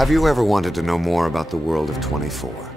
Have you ever wanted to know more about the world of 24?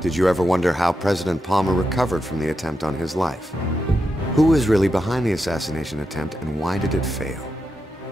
Did you ever wonder how President Palmer recovered from the attempt on his life? Who was really behind the assassination attempt and why did it fail?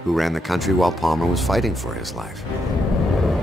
Who ran the country while Palmer was fighting for his life?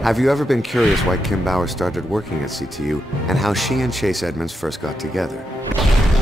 Have you ever been curious why Kim Bauer started working at CTU and how she and Chase Edmunds first got together?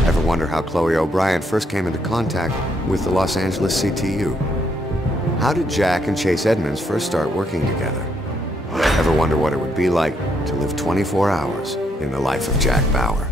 Ever wonder how Chloe O'Brian first came into contact with the Los Angeles CTU? How did Jack and Chase Edmunds first start working together? Ever wonder what it would be like to live 24 hours in the life of Jack Bauer?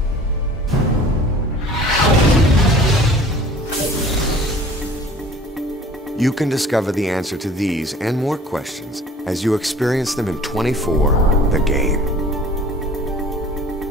You can discover the answer to these and more questions as you experience them in 24 The Game.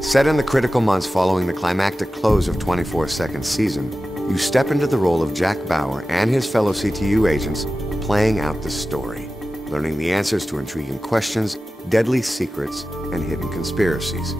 Set in the critical months following the climactic close of 24's second season, you step into the role of Jack Bauer and his fellow CTU agents playing out the story, learning the answers to intriguing questions, deadly secrets, and hidden conspiracies.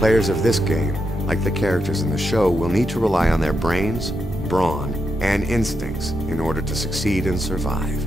Players of this game, like the characters in the show, will need to rely on their brains, brawn, and instincts in order to succeed and survive.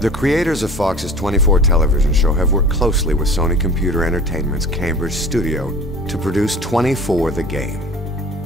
The creators of Fox's 24 television show have worked closely with Sony Computer Entertainment's Cambridge studio to produce 24 The Game.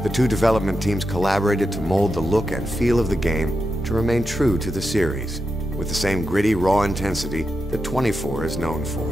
The two development teams collaborated to mold the look and feel of the game to remain true to the series, with the same gritty, raw intensity that 24 is known for.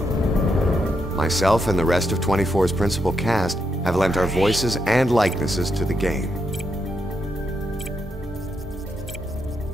Myself and the rest of 24's principal cast have lent our voices and likenesses to the game.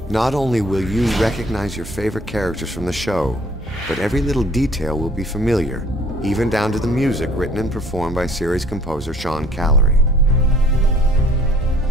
Not only will you recognize your favorite characters from the show, but every little detail will be familiar, even down to the music written and performed by series composer Sean Callery.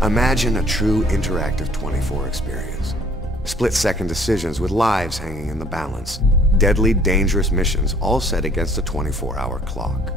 Imagine a true interactive 24 experience. Split-second decisions with lives hanging in the balance. Deadly, dangerous missions all set against a 24-hour clock.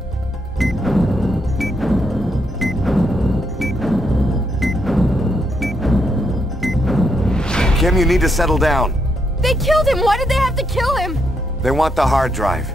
Kim, you need to settle down. They killed him! Why did they have to kill him? They want the hard drive.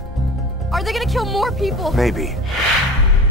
Are they gonna kill more people? Maybe.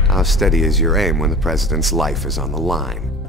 How steady is your aim when the President's life is on the line?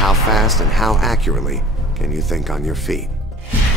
How fast and how accurately can you think on your feet?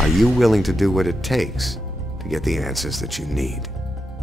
Are you willing to do what it takes to get the answers that you need?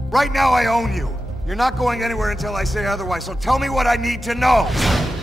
Right now I own you. You're not going anywhere until I say otherwise, so tell me what I need to know.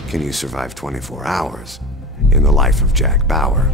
Can you survive 24 hours in the life of Jack Bauer?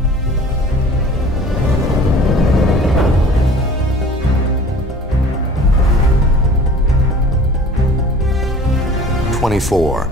Twenty-four,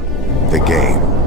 The Game.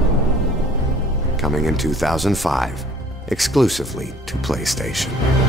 Coming in 2005, exclusively to PlayStation.